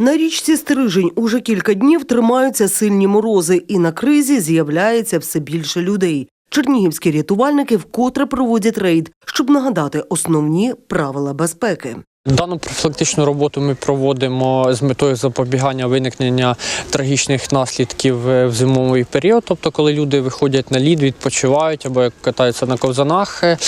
На річці Стрижень уже кілька днів тримаються сильні морози, і на кризі з'являється все більше людей. Чернігівські рятувальники вкотре проводять рейд, щоб нагадати основні правила безпеки. Дану профілактичну роботу ми проводимо з метою запобігання виникнення трагічних наслідків е, в зимовий період, тобто коли люди виходять на лід, відпочивають або катаються на ковзанах. Е,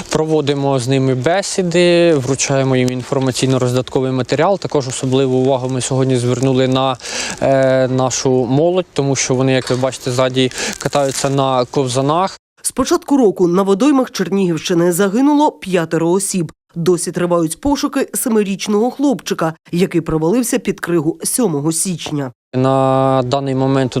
Проводимо з ними бесіди, вручаємо їм інформаційно-роздатковий матеріал. Також особливу увагу ми сьогодні звернули на е, нашу молодь, тому що вони, як ви бачите, ззаді катаються на ковзанах. З початку року на водоймах Чернігівщини загинуло п'ятеро осіб. Досі тривають пошуки семирічного хлопчика, який провалився під кригу 7 січня. На даний момент у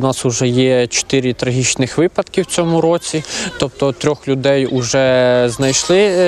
нас вже є чотири трагічних випадки в цьому році. Тобто трьох людей вже знайшли е,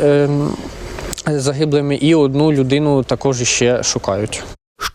е, загиблими, і одну людину також ще шукають.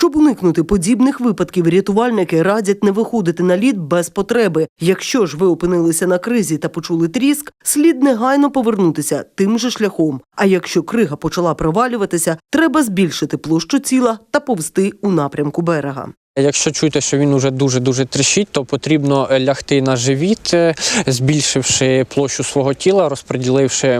Щоб уникнути подібних випадків, рятувальники радять не виходити на лід без потреби. Якщо ж ви опинилися на кризі та почули тріск, слід негайно повернутися тим же шляхом. А якщо крига почала провалюватися, треба збільшити площу тіла та повзти у напрямку берега. Якщо чуєте, що він уже дуже дуже тріщить, то потрібно е, лягти на живіт, е, збільшивши площу свого тіла, розподіливши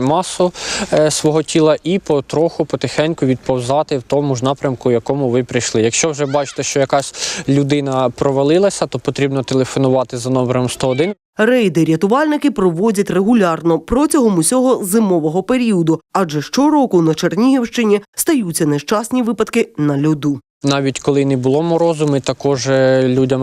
масу е, свого тіла і потроху потихеньку відповзати в тому ж напрямку, в якому ви прийшли. Якщо вже бачите, що якась людина провалилася, то потрібно телефонувати за номером 101. Рейди рятувальники проводять регулярно протягом усього зимового періоду, адже щороку на Чернігівщині стаються нещасні випадки на льоду. Навіть коли не було морозу, ми також е, людям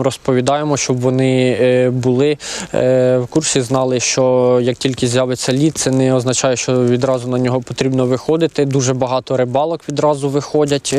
розповідаємо, щоб вони е, були е, в курсі, знали, що як тільки з'явиться лід, це не означає, що відразу на нього потрібно виходити. Дуже багато рибалок відразу виходять.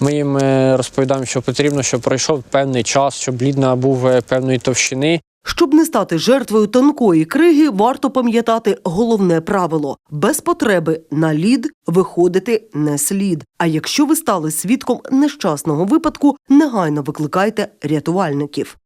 Ми їм розповідаємо, що потрібно, щоб пройшов певний час, щоб лід набув певної товщини. Щоб не стати жертвою тонкої криги, варто пам'ятати головне правило: без потреби на лід виходити не слід. А якщо ви стали свідком нещасного випадку, негайно викликайте рятувальників.